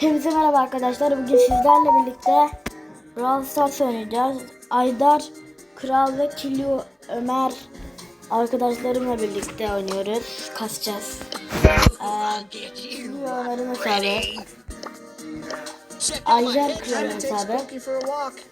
Hepinize merhaba arkadaşlar. Bugün sizlerle birlikte Brawl Stars oynayacağız. Aydar, Kral ve Kilio Ömer arkadaşlarımla birlikte oynuyoruz. Kasacağız. Ee, Kilio Ömer'in hesabı. Aydar Kral'ın hesabı.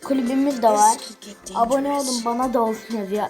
Kulübümüz de var. Abone olun bana da olsun yazıyor?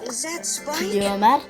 Kilio Ömer.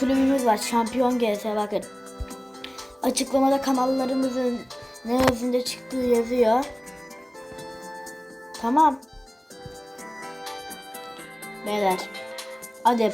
Kulübümüz var. Şampiyon GS bakın. Açıklamada kanallarımızın neresinde çıktığı yazıyor. Tamam. Beyler. Hadi.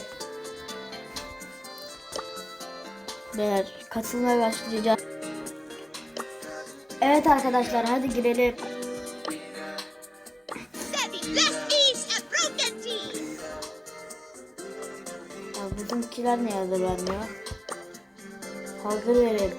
Beyler katılmaya başlayacağız. Evet arkadaşlar hadi girelim. Ya bizimkiler niye hazır vermiyor? Hazır verin.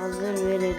Hazır verin.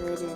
Verin.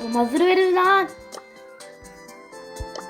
Oğlum hazır verin lan.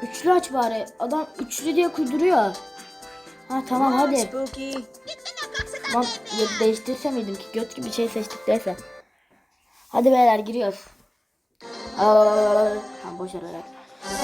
Üçlü aç bari. Adam üçlü diye kuyduruyor. Ha tamam hadi. Spooky. Tamam ya değiştirse miydim ki? Göt gibi şey seçtik neyse. Hadi beyler giriyoruz. Tamam boş ver öyle.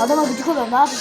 Adama gıcık oluyorum ne yapayım?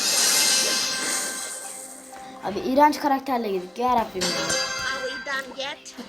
Abi iğrenç karakterle girdik ya Rabbim?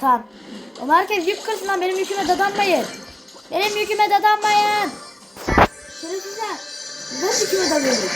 Tamam. Ama herkes yük kırsın lan benim yüküme dadanmayın. Benim yüküme dadanmayın. Şerefsizler. Neden yüküme dadanıyorsun?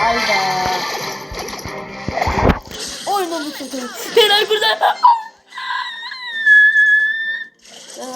Hayda. Oyunu bu satayım. Helal burada.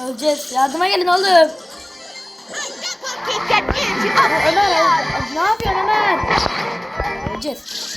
Öleceğiz. Yardıma gelin oğlum. Ömer, ne yapıyorsun Ömer? Öleceğiz.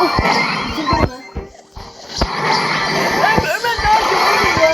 Oh, bitirdim onu. Oğlum ya?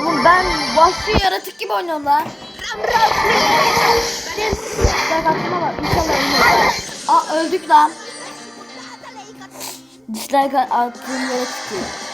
Oğlum ben vahşi yaratık gibi oynuyorum lan. Benim inşallah ölmüyor. Aa öldük lan. Dislike attığım yere çıkıyor.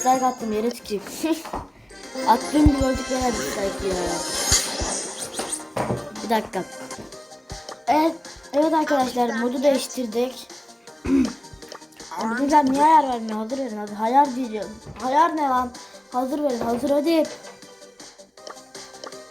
Dislike attım yere çıkacak. attığım öldüklerine dislike ya. Bir dakika. Evet, evet arkadaşlar modu değiştirdik. Ama Bizimkiler niye ayar vermiyor? Hazır verin hadi. Hayar diyeceğim. Hayar ne lan? Hazır verin. Hazır hadi.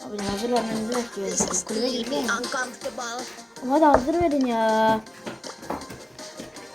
Abi hazır vermenizi bekliyoruz. Kulübe. Ama hadi hazır verin ya.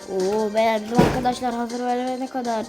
Oo beyler bizim arkadaşlar hazır verene kadar.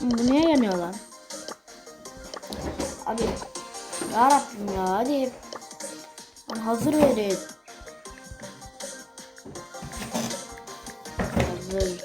Bu niye yanıyor lan? Abi ya Rabbim ya hadi. Lan hazır verin. Hazır verin.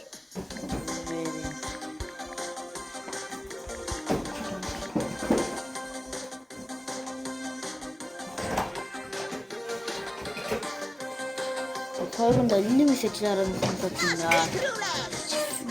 Soygunda 50 mi seçilir aranızını satayım ya.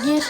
Gir.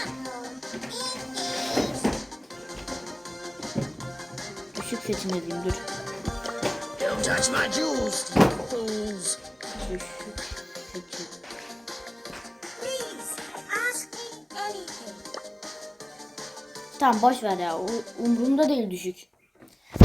Seçim edeyim dur. Don't touch my jewels, fools. Tamam boş ver ya. Umurumda değil düşük.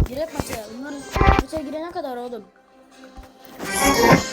Girek maça. Bunlar maça girene kadar oğlum.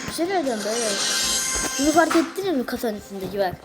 Bir şey söyleyeceğim böyle. Şunu fark ettiniz mi kasanın üstündeki bak.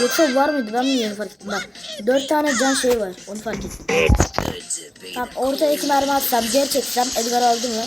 Yoksa var mıydı ben mi fark ettim bak. Dört tane can şey var onu fark ettim. Tamam ortaya iki mermi atsam geri çeksem Edgar aldı mı?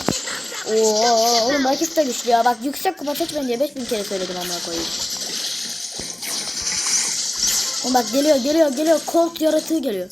Oo oğlum rakip de güçlü ya bak yüksek kupa seçmeyin diye 5000 kere söyledim amına koyayım. Oğlum bak geliyor geliyor geliyor Colt yaratığı geliyor.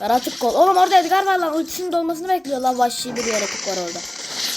Yaratık Colt. Oğlum orada Edgar var lan ultisinin dolmasını bekliyor lan vahşi bir yaratık var orada.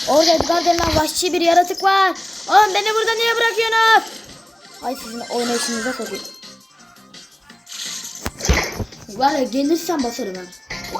Orada Edgar denilen vahşi bir yaratık var. Oğlum beni burada niye bırakıyorsunuz? Ay sizin oynayışınıza sokayım. Var ya gelirsen basarım ha.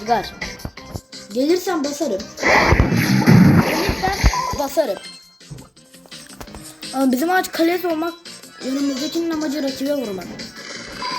Edgar. Gelirsen basarım. Gelirsen basarım. Ama bizim ağaç kalesi olmak yanımızdakinin amacı rakibe vurmak.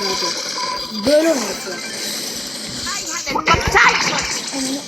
Zaten. Böyle oynuyorsun.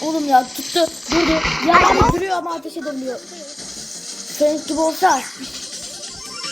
Oğlum ya tuttu durdu. Yani duruyor ama ateş edebiliyor. Senin gibi olsa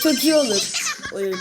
çok iyi olur oyun.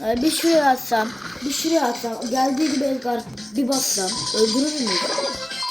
Yani bir şuraya atsam, bir şuraya atsam, geldiği gibi Edgar bir bassam öldürür müyüz?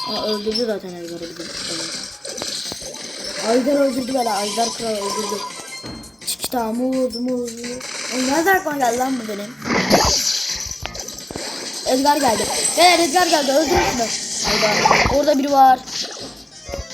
Aa, öldürdü zaten Edgar'ı. Evet. Ajdar öldürdü böyle. Ajdar kral öldürdü. Çikita muz muz. Oğlum nerede aklıma geldi lan bu benim? Edgar geldi. Beyler Edgar geldi. Öldürün şunu. Hayda. Orada biri var.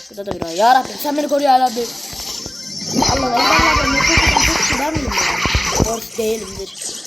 Burada da biri var. Ya Rabbim sen beni koru ya Rabbim. Allah Allah. Edgar'lardan nefret eden tek kişi ben miyim ya? Borç değilimdir.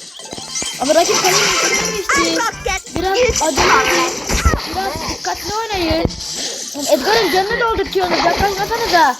Ama rakip kalenin içinden geçti. Biraz acele edin. Biraz dikkatli oynayın. Edgar'ın canını doldurtuyorsunuz. Yaklaşmasanıza.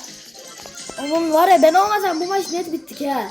Oğlum var ya ben olmasam bu maç net bittik ha.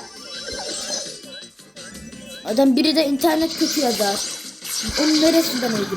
Adam biri de internet kötü yazar. Onun neresinden uf.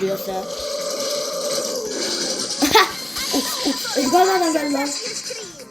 Edgar nereden geldi lan?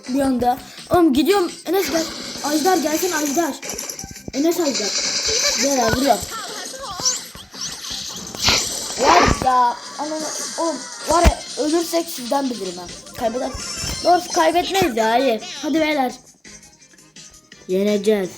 Bir anda. Oğlum gidiyorum. Enes gel. Ajdar gelsin Ajdar. Enes Ajdar. Gel abi vuruyorum. Ya. Anam, oğlum var ya ölürsek sizden bilirim ha. Kaybeder. Doğrusu kaybetmeyiz ya hayır. Hadi beyler. Yeneceğiz.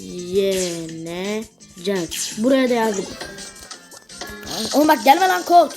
Yeneceğiz. Buraya da yazdım. Oğlum bak gelme lan Colt.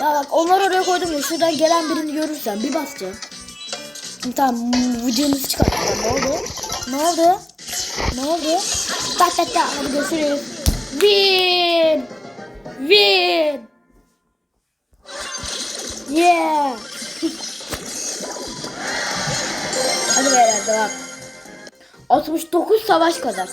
Ya bak onları oraya koydum ya şuradan gelen birini görürsen bir basacağım. Tamam videomuzu çıkartacağım. Ne oldu? Ne oldu? Ne oldu? Tak tak tak hadi görüşürüz. Win! Win! Yeah! hadi beyler devam. 69 savaş kadar.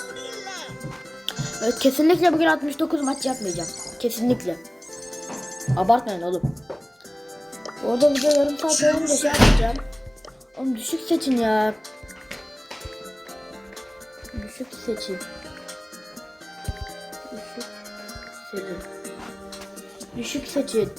Evet, kesinlikle bugün 69 maç yapmayacağım. Kesinlikle. Abartmayın oğlum. Orada video yarım saat önce şey yapacağım. Oğlum düşük seçin ya. Düşük seçin. Düşük seçin. Düşük seçin.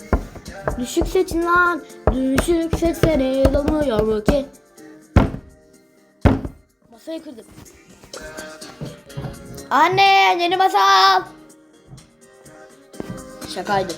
Düşük seçin lan. Düşük seçseniz olmuyor mu ki? Masayı kırdım. Anne yeni masa al. Şakaydı.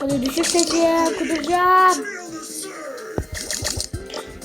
Hadi düşük seçin kuduracağım.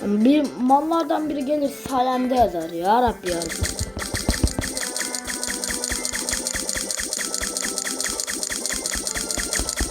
Bir mallardan biri gelir sayemde yazar ya Rabbi ya.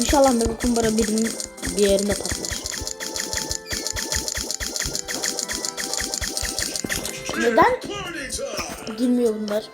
İnşallah bu kumbara birinin bir yerine patlar. Neden girmiyor bunlar?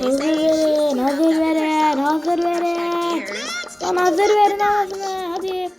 Hazır verin, hazır verin, hazır verin. Lan hazır verin ağzını, hadi.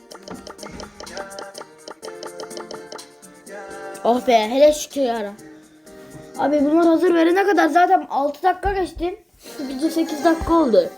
Oh be, hele şükür ya. Abi bunlar hazır verene kadar zaten 6 dakika geçti. Video 8 dakika oldu.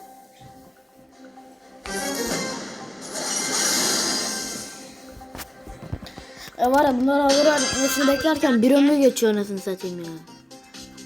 E var ya bunlar hazır vermesini beklerken bir ömür geçiyor anasını satayım ya.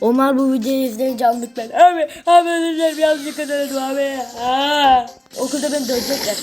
Onlar bu videoyu izleyince anlık ben. Abi, abi özür yanlış kadarım abi. Aa. Okulda beni dövecekler.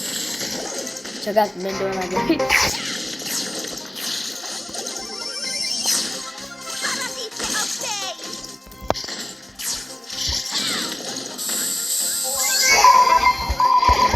Şaka yaptım beni.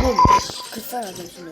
Bum. Kırsana adam şunu.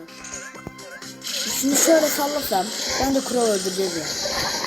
Şunu şöyle sallasam ben de kral öldüreceğiz ya.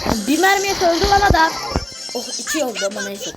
Yani bir mermiye öldü lan adam. Oh iki oldu ama neyse.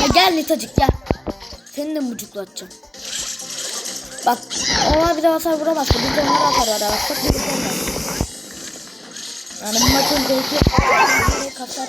Ya gel Nitacık gel. Seni de mucuklatacağım. Bak ona bir de hasar vuramazsa biz de onlara hasar var. Bak biz de. Yani bu maçın zevki hasar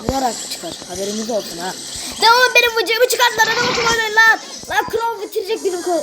vurarak çıkar. Haberiniz olsun ha. De oğlum benim vıcığımı çıkarttılar. Bakın oynayın lan. Lan kral bitirecek bizim kol.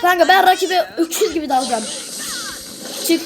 Kanka ben rakibe öküz gibi dalacağım. Çık.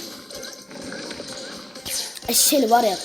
Eşeli var ya.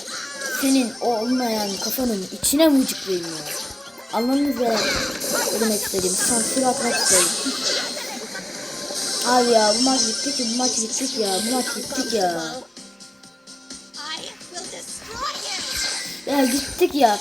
Senin o olmayan kafanın içine mucuklayayım ya. Anladınız beni. Ne demek istediğim. Sansür atmak istedim. Abi ya bu maç bittik ya bu maç bittik ya bu maç bittik ya. Ya gittik ya.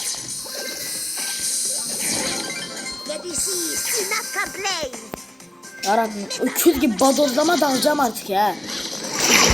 Yarabbim öküz gibi badozlama dalacağım artık ya.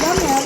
Dalacağım ya.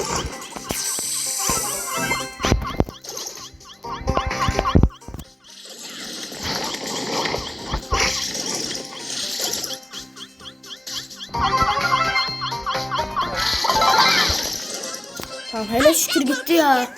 Tamam hele şükür gitti ya.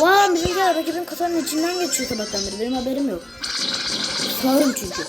Ulan bizimkiler rakibin kafanın içinden geçiyor sabahtan beri. Benim haberim yok. Sağırım çünkü.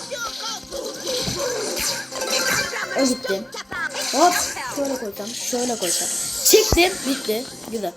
O gitti. Hop şöyle koysam şöyle koysam. Çektim bitti. Güzel.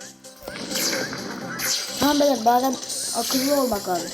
Tamam beyler bazen akıllı olmak lazım.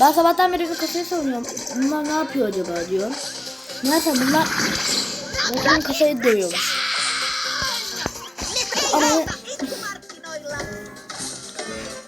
Ben sabahtan beri bir kasayı savunuyorum. Bunlar ne yapıyor acaba diyorum. Neyse bunlar Bakın kasayı dövüyormuş. Ama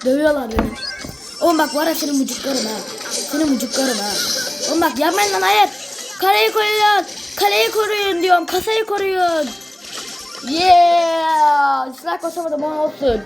dövüyorlar beni. Oğlum bak var ya seni mucuklarım ha. Seni mucuklarım ha. Oğlum bak yapmayın lan hayır. Kaleyi koruyun. Kaleyi koruyun diyorum. Kasayı koruyun. Yeah. Silah basamadım ama olsun.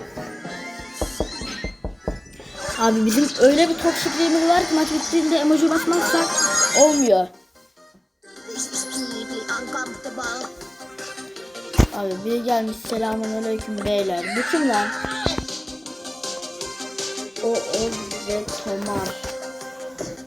Abi bizim öyle bir toksikliğimiz var ki maç bittiğinde emoji basmazsak olmuyor. Abi biri gelmiş selamun aleyküm beyler. Bu kim lan? O Öz ve Tomar.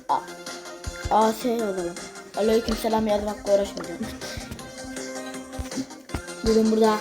A AS yazalım. Aleyküm selam yazmakla uğraşmayacağım. Bugün burada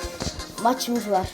maçımız var.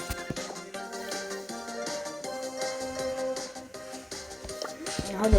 Hadi.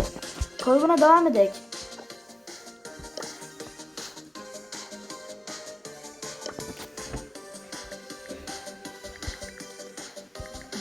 Koyguna devam edelim.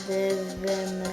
Deveme.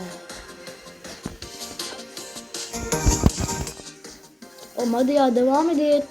Oğlum hadi ya devam edin.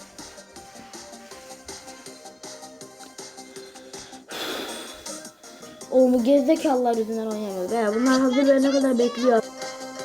Oğlum bu gerizekalılar yüzünden oynayamıyoruz. Beyler bunlar hazır verene kadar bekliyor.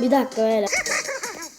Bir dakika beyler.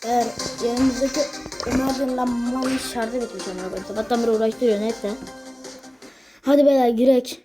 Eğer yanımızdaki Ömer denilen malın şarjı bitmiş koyayım. Sabahtan beri uğraştırıyor neyse. Hadi beyler girek.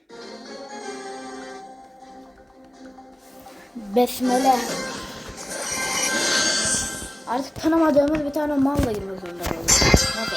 Besmele. Artık tanımadığımız bir tane malla girmek zorunda off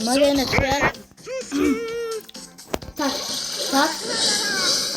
Ama yine çıkar. tak. Tak.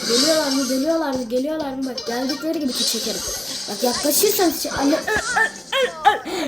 Geliyorlar mı? Geliyorlar mı? Geliyorlar mı? Bak geldikleri gibi çekerim. Bak yaklaşırsan anne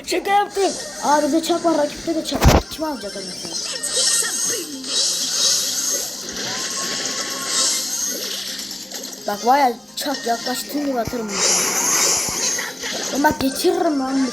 şaka yaptım. Aa bizde çak var rakipte de çak var. Kim alacak anasını? Bak vay çak yaklaştığın gibi atarım bunu bak geçiririm lan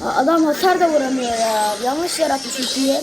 bu Adam hasar da vuramıyor ya. Yanlış yaratmış ultiyi.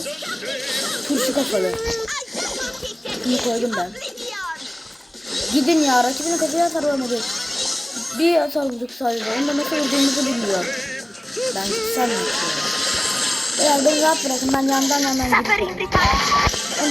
Turşu kafalı. Bunu koydum ben. Gidin ya rakibinin kafaya hasar vuramadı. Bir hasar vurduk sadece. Onu da nasıl vurduğumuzu bilmiyorum. Ben gitsem mi? Biraz beni rahat bırakın ben yandan yandan gidiyorum.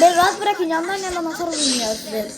Beni rahat bırakın yandan yandan hasar ya size.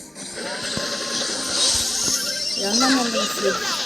Yandan yandan size.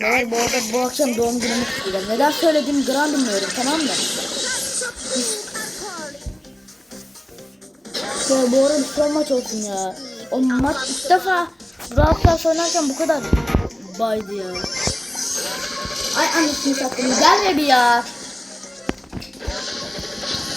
Beyler bu arada bu akşam doğum günümü kutlayacağım. Neden söylediğimi gram tamam mı? Ya bu arada son maç olsun ya. O maç ilk defa Brawl Stars oynarken bu kadar baydı ya. Ay annesini sattım. Gelme bir ya.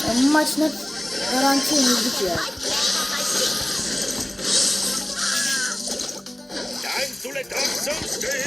ya bu maç net garanti ya. Some steam.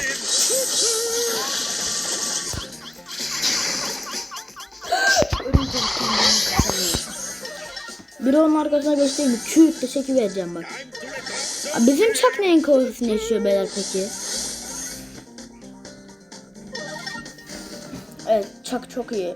Biri onun arkasına geçti mi? Küt de çeki vereceğim bak. Aa, Bizim Chuck neyin kavgasını yaşıyor beyler peki? Evet Chuck çok iyi.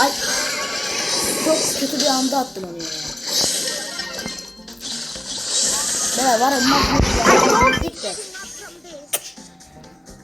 Ay. Çok kötü bir anda attım onu ya. Beyler var ya.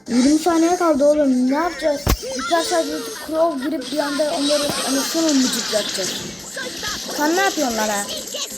20 saniye kaldı oğlum. Ne yapacağız? Birkaç saat Crow girip bir anda onları anasını müzik yapacağız. Sen ne yapıyorsun lan ha?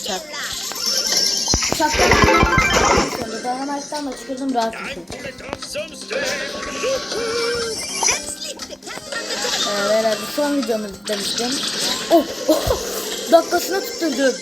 Çak. Çaktan Dynamite'dan da çıkırdım rahat. Ee, beyler bu son videomuz demiştim. Oh, oh, dakikasına tutturdum.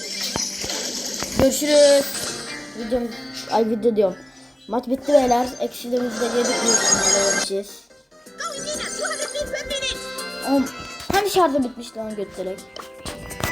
Görüşürüz. Videom, ay video diyorum. Maç bitti beyler. Eksilerimizi de yedik. Oğlum, hani şarjı bitmişti lan götürerek.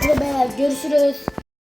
Hadi beyler görüşürüz.